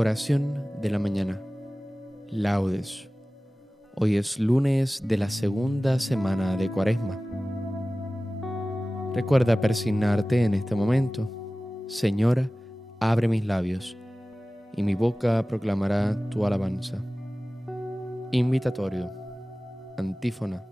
Oración de la mañana. Laudes. Hoy es lunes de la segunda semana de Cuaresma. Recuerda persignarte en este momento. Señora, abre mis labios, y mi boca proclamará tu alabanza. Invitatorio. Antífona.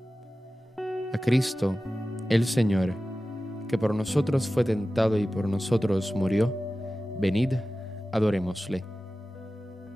A Cristo, el Señor, que por nosotros fue tentado y por nosotros murió, venid, adorémosle.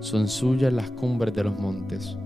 son suyas las cumbres de los montes.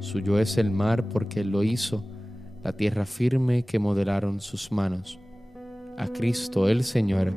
Suyo es el mar porque Él lo hizo, la tierra firme que modelaron sus manos. A Cristo el Señor,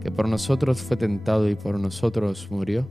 que por nosotros fue tentado y por nosotros murió,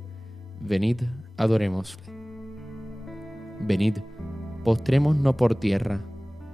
venid, adorémosle. Venid, postrémonos por tierra,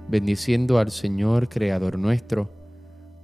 bendiciendo al Señor Creador nuestro,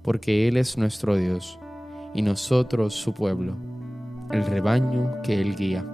porque Él es nuestro Dios, y nosotros su pueblo, el rebaño que Él guía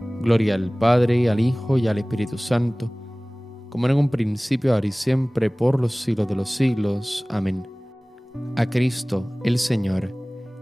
Gloria al Padre, al Hijo y al Espíritu Santo, como en un principio, ahora y siempre, por los siglos de los siglos. Amén. A Cristo, el Señor,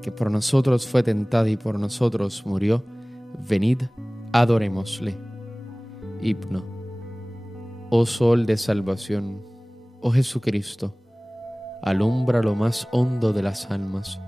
que por nosotros fue tentado y por nosotros murió, venid, adorémosle. Himno. Oh Sol de salvación, oh Jesucristo, alumbra lo más hondo de las almas,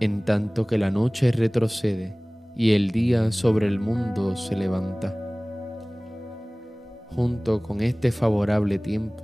en tanto que la noche retrocede y el día sobre el mundo se levanta. Junto con este favorable tiempo,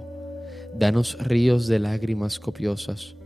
danos ríos de lágrimas copiosas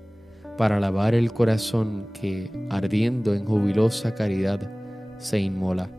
para lavar el corazón que, ardiendo en jubilosa caridad, se inmola.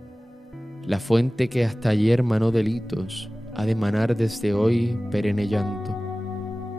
La fuente que hasta ayer manó delitos ha de manar desde hoy perenne llanto.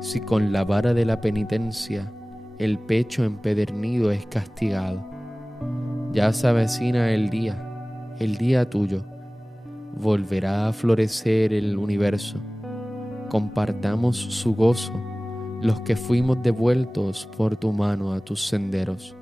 Si con la vara de la penitencia el pecho empedernido es castigado ya se avecina el día, el día tuyo. Volverá a florecer el universo. Compartamos su gozo, los que fuimos devueltos por tu mano a tus senderos.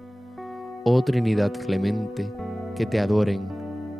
Oh Trinidad clemente, que te adoren,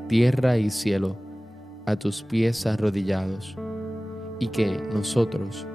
tierra y cielo, a tus pies arrodillados, y que nosotros,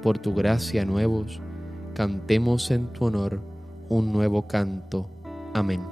por tu gracia nuevos, cantemos en tu honor un nuevo canto. Amén.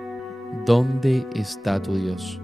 ¿dónde está tu Dios?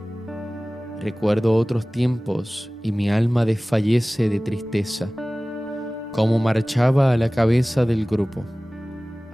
Recuerdo otros tiempos y mi alma desfallece de tristeza, como marchaba a la cabeza del grupo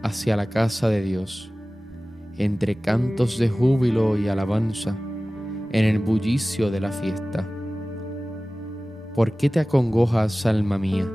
hacia la casa de Dios, entre cantos de júbilo y alabanza, en el bullicio de la fiesta. ¿Por qué te acongojas, alma mía?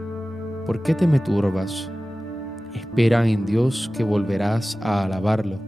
¿Por qué te me turbas? Espera en Dios que volverás a alabarlo.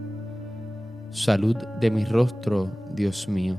Salud de mi rostro, Dios mío.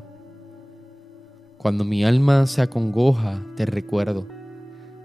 Cuando mi alma se acongoja, te recuerdo,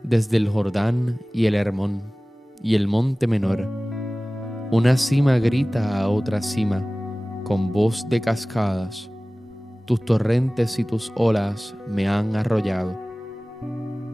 desde el Jordán y el Hermón y el monte menor. Una cima grita a otra cima, con voz de cascadas. Tus torrentes y tus olas me han arrollado.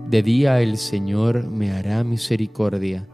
De día el Señor me hará misericordia,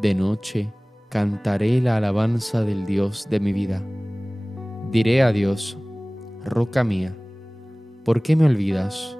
de noche cantaré la alabanza del Dios de mi vida. Diré a Dios, roca mía, ¿Por qué me olvidas?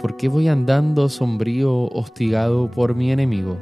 ¿Por qué voy andando sombrío, hostigado por mi enemigo?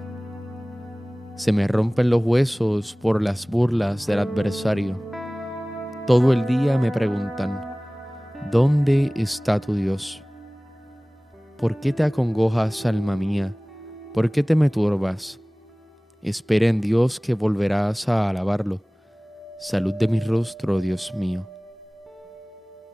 Se me rompen los huesos por las burlas del adversario. Todo el día me preguntan, ¿dónde está tu Dios? ¿Por qué te acongojas, alma mía? ¿Por qué te me turbas? Espera en Dios que volverás a alabarlo. Salud de mi rostro, Dios mío.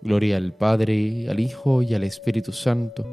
Gloria al Padre, al Hijo y al Espíritu Santo,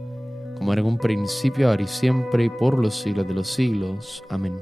como era en un principio, ahora y siempre, y por los siglos de los siglos. Amén.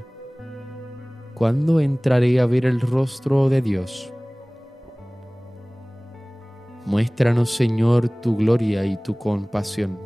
¿Cuándo entraré a ver el rostro de Dios? Muéstranos, Señor, tu gloria y tu compasión.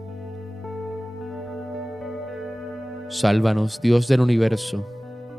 Sálvanos, Dios del universo,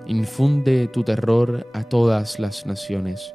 infunde tu terror a todas las naciones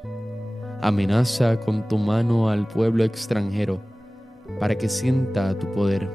amenaza con tu mano al pueblo extranjero para que sienta tu poder.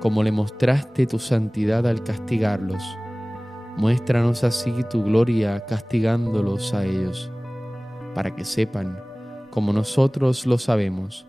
Como le mostraste tu santidad al castigarlos, muéstranos así tu gloria castigándolos a ellos, para que sepan, como nosotros lo sabemos,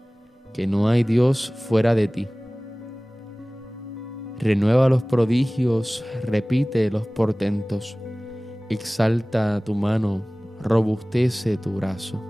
que no hay Dios fuera de ti. Renueva los prodigios, repite los portentos, exalta tu mano robustece tu brazo.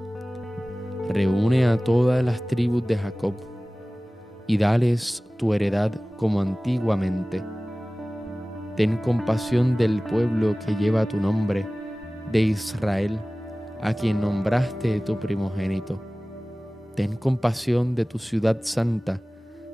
Reúne a todas las tribus de Jacob y dales tu heredad como antiguamente. Ten compasión del pueblo que lleva tu nombre, de Israel, a quien nombraste tu primogénito. Ten compasión de tu ciudad santa,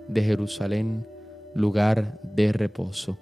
de Jerusalén, lugar de reposo.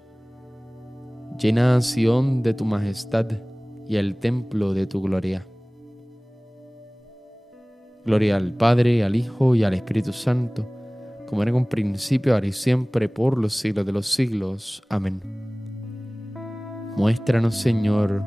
Llena a Sión de tu majestad y el templo de tu gloria. Gloria al Padre, al Hijo y al Espíritu Santo, como era en un principio, ahora y siempre, por los siglos de los siglos. Amén. Muéstranos, Señor,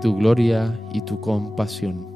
tu gloria y tu compasión.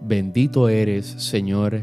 Bendito eres, Señor,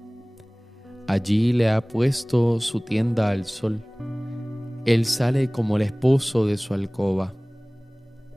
Allí le ha puesto su tienda al sol. Él sale como el esposo de su alcoba,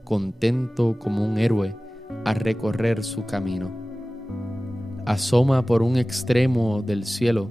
contento como un héroe a recorrer su camino. Asoma por un extremo del cielo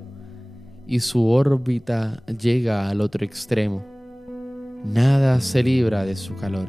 y su órbita llega al otro extremo. Nada se libra de su calor.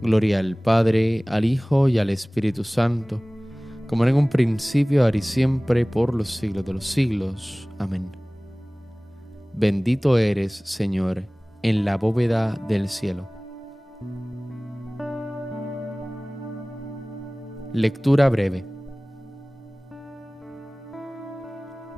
Gloria al Padre, al Hijo y al Espíritu Santo como en un principio, ahora y siempre, por los siglos de los siglos. Amén. Bendito eres, Señor, en la bóveda del cielo. Lectura breve.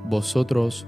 Vosotros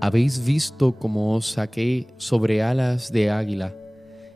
habéis visto cómo os saqué sobre alas de águila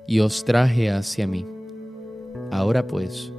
y os traje hacia mí. Ahora pues,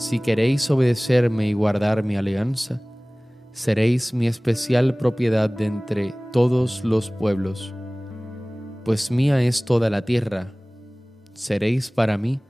si queréis obedecerme y guardar mi alianza, seréis mi especial propiedad de entre todos los pueblos. pues mía es toda la tierra. Seréis para mí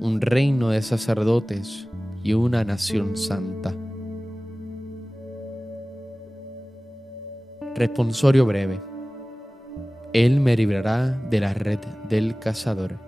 un reino de sacerdotes y una nación santa. Responsorio breve. Él me librará de la red del cazador.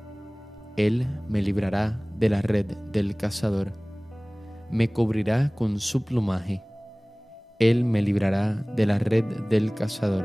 Él me librará de la red del cazador. Me cubrirá con su plumaje. Él me librará de la red del cazador.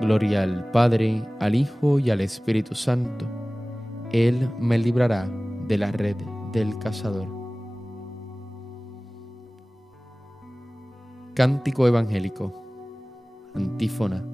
Gloria al Padre, al Hijo y al Espíritu Santo. Él me librará de la red del cazador. Cántico Evangélico. Antífona.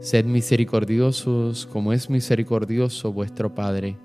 Sed misericordiosos como es misericordioso vuestro Padre,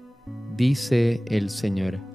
dice el Señor.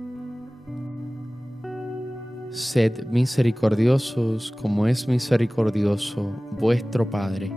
Sed misericordiosos como es misericordioso vuestro Padre,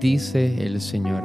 dice el Señor.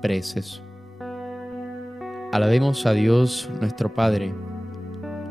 Preces. Alabemos a Dios nuestro Padre,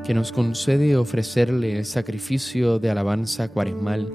que nos concede ofrecerle el sacrificio de alabanza cuaresmal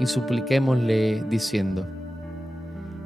y supliquémosle diciendo,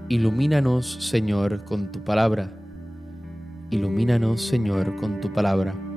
Ilumínanos Señor con tu palabra, ilumínanos Señor con tu palabra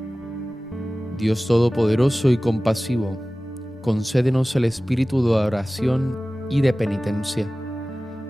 Dios Todopoderoso y compasivo, concédenos el espíritu de oración y de penitencia,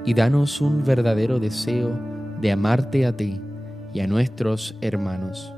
y danos un verdadero deseo de amarte a ti y a nuestros hermanos.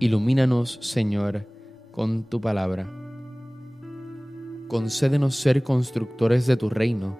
Ilumínanos, Señor, con tu palabra. Concédenos ser constructores de tu reino,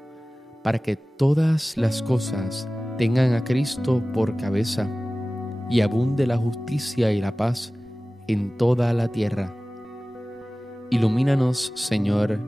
para que todas las cosas tengan a Cristo por cabeza, y abunde la justicia y la paz en toda la tierra. Ilumínanos, Señor,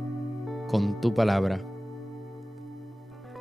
con tu palabra.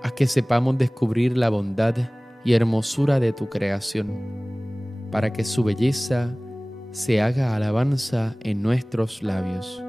Haz que sepamos descubrir la bondad y hermosura de tu creación, para que su belleza se haga alabanza en nuestros labios.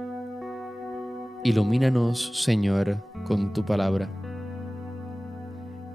Ilumínanos, Señor, con tu palabra.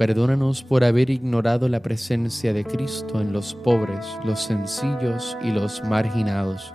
Perdónanos por haber ignorado la presencia de Cristo en los pobres, los sencillos y los marginados,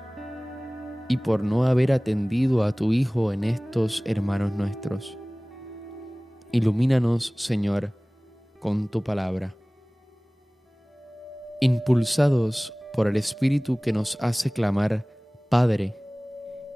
y por no haber atendido a tu Hijo en estos hermanos nuestros. Ilumínanos, Señor, con tu palabra. Impulsados por el Espíritu que nos hace clamar, Padre,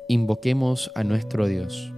invoquemos a nuestro Dios.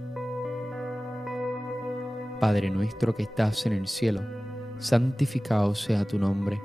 Padre nuestro que estás en el cielo, santificado sea tu nombre,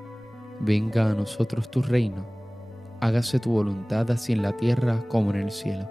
venga a nosotros tu reino, hágase tu voluntad así en la tierra como en el cielo.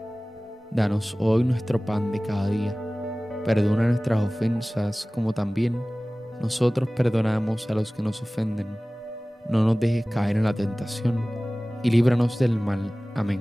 Danos hoy nuestro pan de cada día, perdona nuestras ofensas como también nosotros perdonamos a los que nos ofenden. No nos dejes caer en la tentación y líbranos del mal. Amén.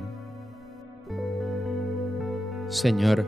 Señor,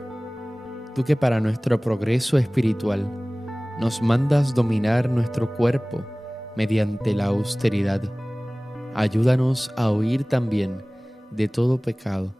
tú que para nuestro progreso espiritual nos mandas dominar nuestro cuerpo mediante la austeridad. Ayúdanos a huir también de todo pecado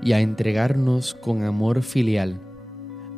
y a entregarnos con amor filial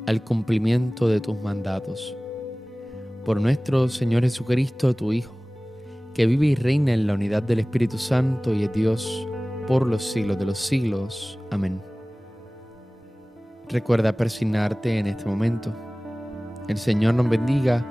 al cumplimiento de tus mandatos. Por nuestro Señor Jesucristo, tu Hijo, que vive y reina en la unidad del Espíritu Santo y es Dios por los siglos de los siglos. Amén. Recuerda persignarte en este momento. El Señor nos bendiga,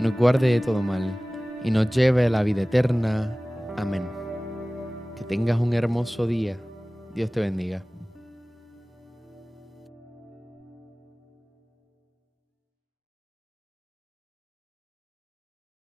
nos guarde de todo mal y nos lleve a la vida eterna. Amén. Que tengas un hermoso día. Dios te bendiga.